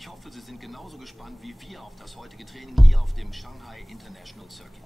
Ich hoffe, Sie sind genauso gespannt wie wir auf das heutige Training hier auf dem Shanghai International Circuit.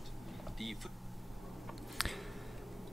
Die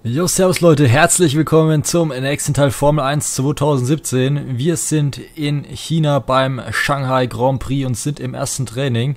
Jo, servus Leute, herzlich willkommen zum nächsten Teil Formel 1 2017. Wir sind in China beim Shanghai Grand Prix und sind im ersten Training.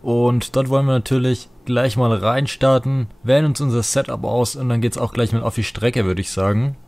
Und dort wollen wir natürlich gleich mal reinstarten, wählen uns unser Setup aus und dann geht's auch gleich mal auf die Strecke, würde ich sagen.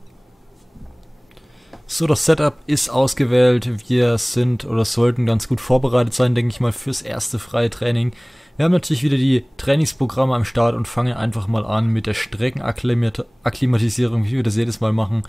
So, das Setup ist ausgewählt. Wir sind oder sollten ganz gut vorbereitet sein, denke ich mal, fürs erste freie Training. Wir haben natürlich wieder die Trainingsprogramme am Start und fangen einfach mal an mit der Streckenakklimatisierung, wie wir das jedes Mal machen.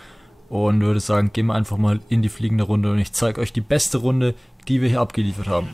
Und würde sagen, gehen wir einfach mal in die fliegende Runde und ich zeige euch die beste Runde, die wir hier abgeliefert haben.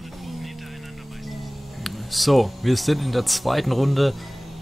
So, wir sind in der zweiten Runde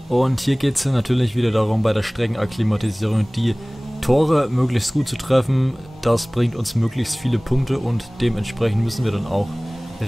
und hier geht es natürlich wieder darum, bei der Streckenakklimatisierung die Tore möglichst gut zu treffen. Das bringt uns möglichst viele Punkte und dementsprechend müssen wir dann auch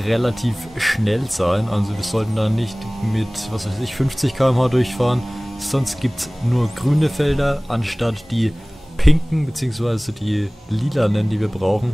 relativ schnell sein. Also wir sollten da nicht mit, was weiß ich, 50 km/h durchfahren. Sonst gibt es nur grüne Felder anstatt die pinken bzw. die lilanen, die wir brauchen.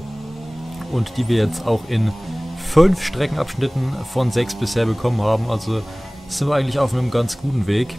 Und die wir jetzt auch in fünf Streckenabschnitten von sechs bisher bekommen haben. Also sind wir eigentlich auf einem ganz guten Weg.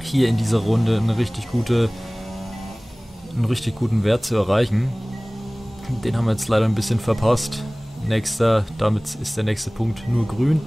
Hier in dieser Runde eine richtig gute, einen richtig guten Wert zu erreichen. Den haben wir jetzt leider ein bisschen verpasst. Nächster, damit ist der nächste Punkt nur grün.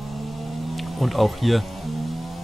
Und auch hier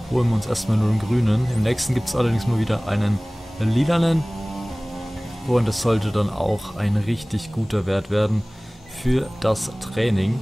holen wir uns erstmal nur einen grünen. Im nächsten gibt es allerdings mal wieder einen lilanen. Und das sollte dann auch ein richtig guter Wert werden für das Training.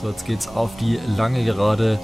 So, jetzt geht's auf die lange Gerade.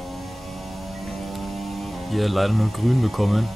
Hier leider nur grün bekommen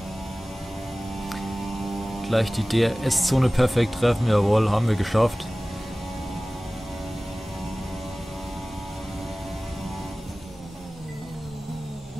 gleich die DRS-Zone perfekt treffen. Jawohl, haben wir geschafft.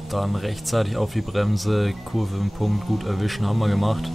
Dann rechtzeitig auf die Bremse, Kurve im Punkt gut erwischen, haben wir gemacht.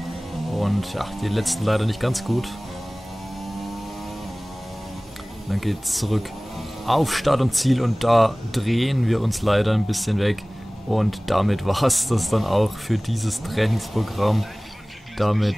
Und ja, die letzten leider nicht ganz gut. Dann geht es zurück auf Start und Ziel und da drehen wir uns leider ein bisschen weg. Und damit war es das dann auch für dieses Trainingsprogramm. Damit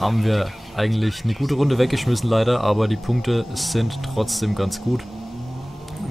haben wir eigentlich eine gute Runde weggeschmissen leider, aber die Punkte sind trotzdem ganz gut.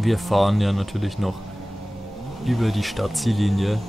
Wir fahren ja natürlich noch über die Startziellinie.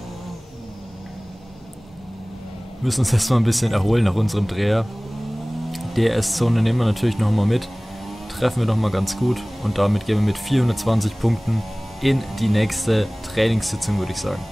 Müssen uns erstmal ein bisschen erholen nach unserem Dreher. DS-Zone nehmen wir natürlich nochmal mit. Treffen wir nochmal ganz gut und damit gehen wir mit 420 Punkten in die nächste Trainingssitzung, würde ich sagen.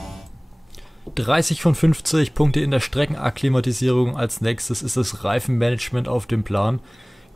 30 von 50 Punkte in der Streckenakklimatisierung. Als nächstes ist das Reifenmanagement auf dem Plan.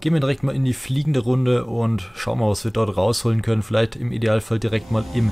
Gehen wir direkt mal in die fliegende Runde und schauen mal, was wir dort rausholen können. Vielleicht im Idealfall direkt mal im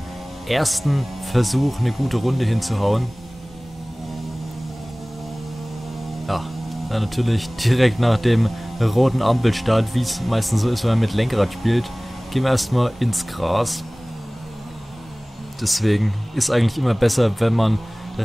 ersten Versuch eine gute Runde hinzuhauen. Ja, natürlich direkt nach dem roten Ampelstart, wie es meistens so ist, wenn man mit Lenkrad spielt, gehen wir erstmal ins Gras. Deswegen ist eigentlich immer besser, wenn man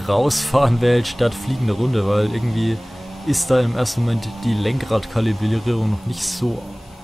rausfahren wählt statt fliegende Runde, weil irgendwie ist da im ersten Moment die Lenkradkalibrierung noch nicht so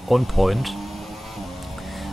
on point.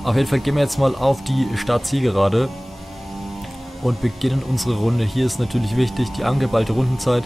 Auf jeden Fall gehen wir jetzt mal auf die Startzielgerade und beginnen unsere Runde. Hier ist natürlich wichtig, die angeballte Rundenzeit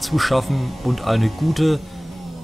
zu schaffen und eine gute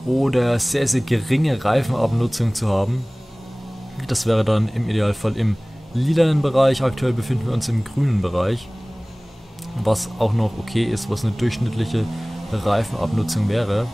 oder sehr, sehr geringe Reifenabnutzung zu haben. Das wäre dann im Idealfall im lilanen Bereich. Aktuell befinden wir uns im grünen Bereich was auch noch okay ist, was eine durchschnittliche Reifenabnutzung wäre.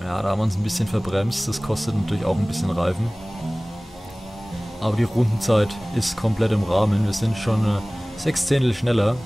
Ja, da haben wir uns ein bisschen verbremst, das kostet natürlich auch ein bisschen Reifen. Aber die Rundenzeit ist komplett im Rahmen, wir sind schon äh, 6 Zehntel schneller.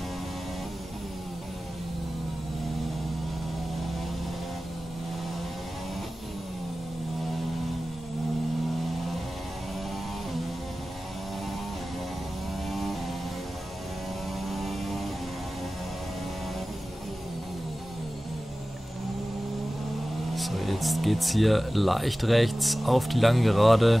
Jetzt geht es hier leicht rechts auf die lange Gerade.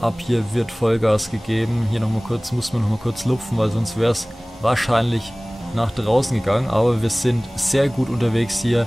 Ab hier wird Vollgas gegeben. Hier nochmal kurz, muss man nochmal kurz lupfen, weil sonst wäre es wahrscheinlich nach draußen gegangen. Aber wir sind sehr gut unterwegs hier.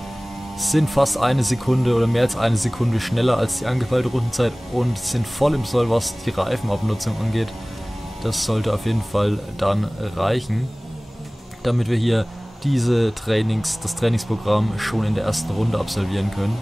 Sind fast eine Sekunde oder mehr als eine Sekunde schneller als die angepeilte Rundenzeit und sind voll im Soll, was die Reifenabnutzung angeht. Das sollte auf jeden Fall dann reichen, damit wir hier diese Trainings, das Trainingsprogramm schon in der ersten Runde absolvieren können.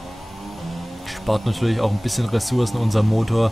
Spart natürlich auch ein bisschen Ressourcen. Unser Motor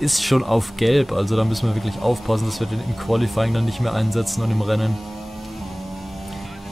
ist schon auf gelb, also da müssen wir wirklich aufpassen, dass wir den im Qualifying dann nicht mehr einsetzen und im Rennen.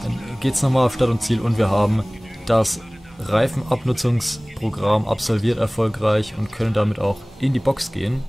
Dann geht es nochmal auf Start und Ziel und wir haben das Reifenabnutzungsprogramm absolviert erfolgreich und können damit auch in die Box gehen.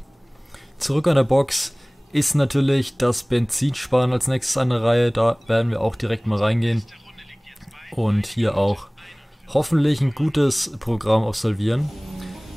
Zurück an der Box ist natürlich das Benzinsparen als nächstes an der Reihe. Da werden wir auch direkt mal reingehen und hier auch hoffentlich ein gutes Programm absolvieren.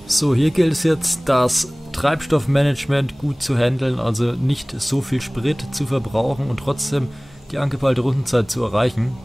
So, hier gilt es jetzt, das Treibstoffmanagement gut zu handeln, also nicht so viel Sprit zu verbrauchen und trotzdem die angepeilte Rundenzeit zu erreichen.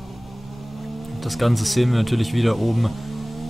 Das Ganze sehen wir natürlich wieder oben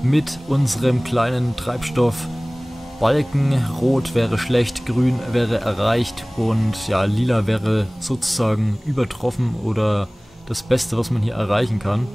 mit unserem kleinen Treibstoffbalken. Rot wäre schlecht, grün wäre erreicht und ja, lila wäre sozusagen übertroffen oder das Beste, was man hier erreichen kann.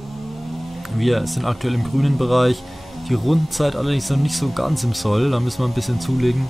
Wir sind aktuell im grünen Bereich. Die Rundenzeit allerdings noch nicht so ganz im Soll, da müssen wir ein bisschen zulegen,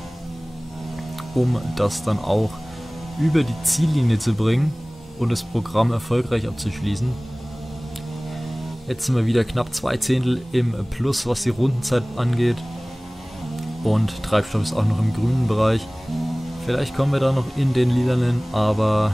um das dann auch über die Ziellinie zu bringen und das Programm erfolgreich abzuschließen. Jetzt sind wir wieder knapp zwei Zehntel im Plus, was die Rundenzeit angeht. Und Treibstoff ist auch noch im grünen Bereich. Vielleicht kommen wir da noch in den lilanen, aber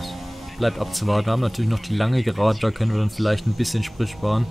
bleibt abzuwarten. Wir haben natürlich noch die lange Gerade, da können wir dann vielleicht ein bisschen Sprit sparen.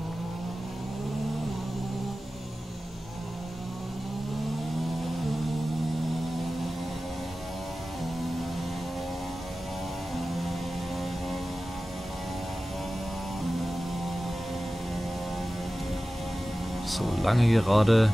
Lange gerade.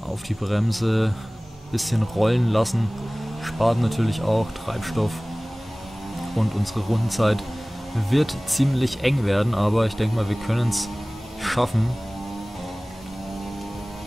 Auf die Bremse. Bisschen rollen lassen. Spart natürlich auch Treibstoff. Und unsere Rundenzeit wird ziemlich eng werden, aber ich denke mal, wir können es schaffen.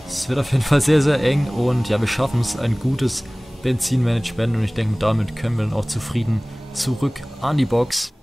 Es wird auf jeden Fall sehr, sehr eng und ja, wir schaffen es, ein gutes Benzinmanagement und ich denke, damit können wir dann auch zufrieden zurück an die Box.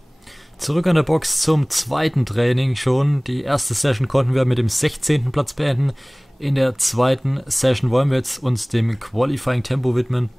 Zurück an der Box zum zweiten Training schon. Die erste Session konnten wir mit dem 16. Platz beenden. In der zweiten Session wollen wir jetzt uns dem Qualifying Tempo widmen.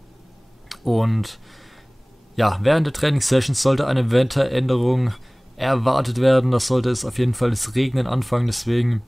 Und ja, während der Trainingssessions sollte eine Wetteränderung erwartet werden. Das sollte es auf jeden Fall das Regnen anfangen. Deswegen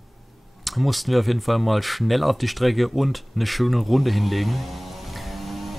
mussten wir auf jeden Fall mal schnell auf die Strecke und eine schöne Runde hinlegen.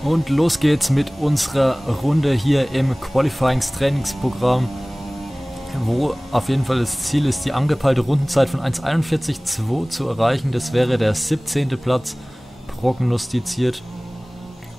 Und los geht's mit unserer Runde hier im Qualifyings Trainingsprogramm, wo auf jeden Fall das Ziel ist, die angepeilte Rundenzeit von 1.41.2 zu erreichen. Das wäre der 17. Platz prognostiziert.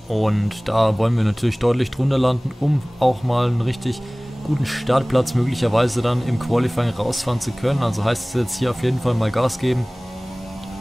Und da wollen wir natürlich deutlich drunter landen, um auch mal einen richtig guten Startplatz möglicherweise dann im Qualifying rausfahren zu können. Also heißt es jetzt hier auf jeden Fall mal Gas geben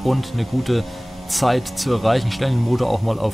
und eine gute Zeit zu erreichen. Stellen den Motor auch mal auf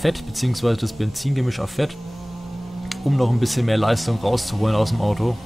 Fett bzw. das Benzingemisch auf Fett, um noch ein bisschen mehr Leistung rauszuholen aus dem Auto.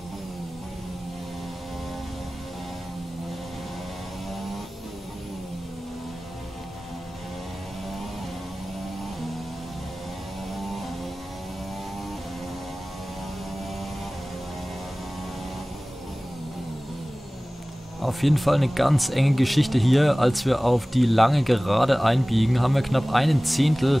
Auf jeden Fall eine ganz enge Geschichte hier. Als wir auf die lange Gerade einbiegen, haben wir knapp einen Zehntel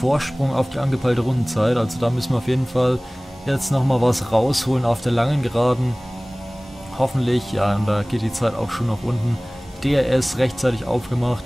Vorsprung auf die angepeilte Rundenzeit. Also da müssen wir auf jeden Fall jetzt nochmal was rausholen auf der langen Geraden. Hoffentlich, ja, und da geht die Zeit auch schon nach unten. DRS rechtzeitig aufgemacht.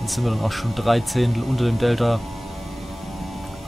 Dann sind wir dann auch schon drei Zehntel unter dem Delta.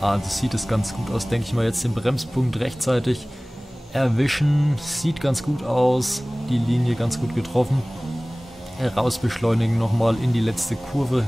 Also sieht es ganz gut aus, denke ich mal, jetzt den Bremspunkt rechtzeitig erwischen. Sieht ganz gut aus. Die Linie ganz gut getroffen. Herausbeschleunigen nochmal in die letzte Kurve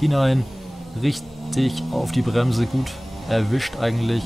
hinein. Richtig auf die Bremse. Gut erwischt eigentlich.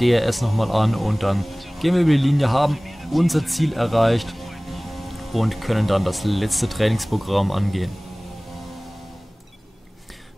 DRS nochmal an und dann gehen wir über die Linie, haben unser Ziel erreicht und können dann das letzte Trainingsprogramm angehen.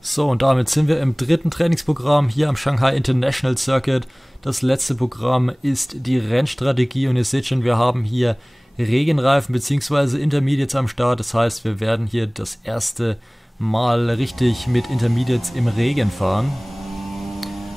So, und damit sind wir im dritten Trainingsprogramm hier am Shanghai International Circuit. Das letzte Programm ist die Rennstrategie und ihr seht schon, wir haben hier Regenreifen bzw. Intermediates am Start. Das heißt, wir werden hier das erste Mal richtig mit Intermediates im Regen fahren.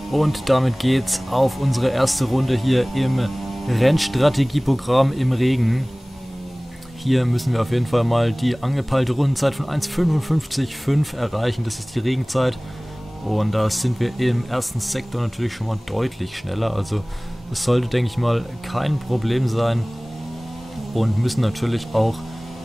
Und damit geht's auf unsere erste Runde hier im Rennstrategieprogramm im Regen. Hier müssen wir auf jeden Fall mal die angepeilte Rundenzeit von 1.55.5 erreichen. Das ist die Regenzeit. Und da sind wir im ersten Sektor natürlich schon mal deutlich schneller. Also das sollte, denke ich mal, kein Problem sein. Und müssen natürlich auch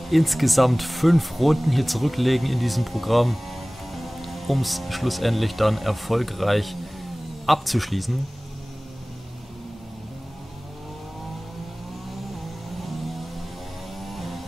insgesamt fünf Runden hier zurücklegen in diesem Programm, um es schlussendlich dann erfolgreich abzuschließen.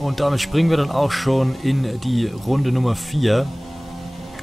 Und damit springen wir dann auch schon in die Runde Nummer 4,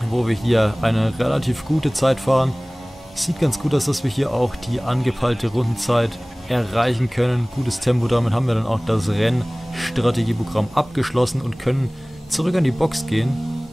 wo wir hier eine relativ gute Zeit fahren. Sieht ganz gut aus, dass wir hier auch die angepeilte Rundenzeit erreichen können. Gutes Tempo, damit haben wir dann auch das Rennstrategieprogramm abgeschlossen und können zurück an die Box gehen.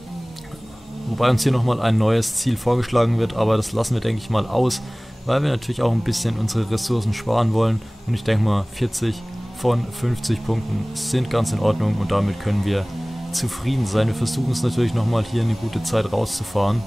Wobei uns hier nochmal ein neues Ziel vorgeschlagen wird, aber das lassen wir denke ich mal aus, weil wir natürlich auch ein bisschen unsere Ressourcen sparen wollen. Und ich denke mal 40 von 50 Punkten sind ganz in Ordnung und damit können wir zufrieden sein. Wir versuchen es natürlich nochmal hier eine gute Zeit rauszufahren,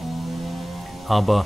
aber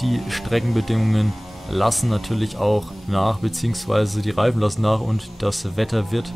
die Streckenbedingungen lassen natürlich auch nach, beziehungsweise die Reifen lassen nach und das Wetter wird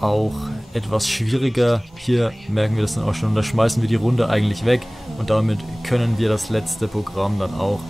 auch etwas schwieriger. Hier merken wir das dann auch schon, da schmeißen wir die Runde eigentlich weg und damit können wir das letzte Programm dann auch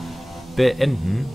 beenden.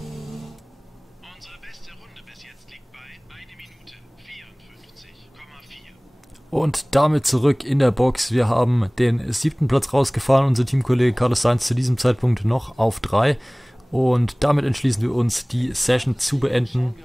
Und damit zurück in der Box. Wir haben den siebten Platz rausgefahren. Unser Teamkollege Carlos Sainz zu diesem Zeitpunkt noch auf drei. Und damit entschließen wir uns, die Session zu beenden.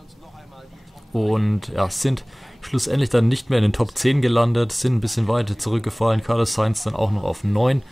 Und ja, sind schlussendlich dann nicht mehr in den Top 10 gelandet, sind ein bisschen weiter zurückgefallen. Carlos Sainz dann auch noch auf 9.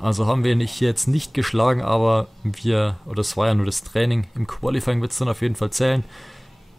Also haben wir nicht jetzt nicht geschlagen, aber wir, oder es war ja nur das Training, im Qualifying wird es dann auf jeden Fall zählen.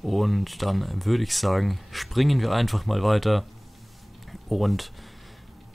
Und dann würde ich sagen, springen wir einfach mal weiter und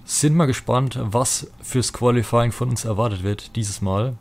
sind mal gespannt, was fürs Qualifying von uns erwartet wird dieses Mal.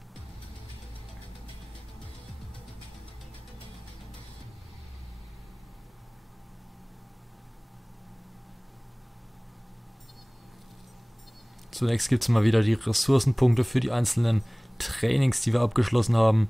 Zunächst gibt es mal wieder die Ressourcenpunkte für die einzelnen Trainings, die wir abgeschlossen haben.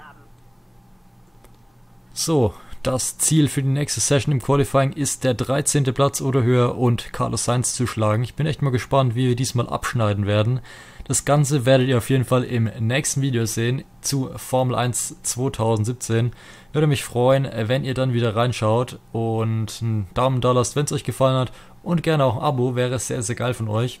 So, das Ziel für die nächste Session im Qualifying ist der 13. Platz oder höher und Carlos Sainz zu schlagen. Ich bin echt mal gespannt, wie wir diesmal abschneiden werden. Das Ganze werdet ihr auf jeden Fall im nächsten Video sehen zu Formel 1 2017. Würde mich freuen, wenn ihr dann wieder reinschaut und einen Daumen da lasst, wenn es euch gefallen hat und gerne auch ein Abo, wäre sehr, sehr geil von euch.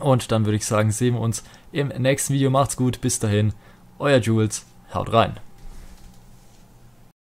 Und dann würde ich sagen, sehen wir uns im nächsten Video. Macht's gut, bis dahin, euer Jules, haut rein.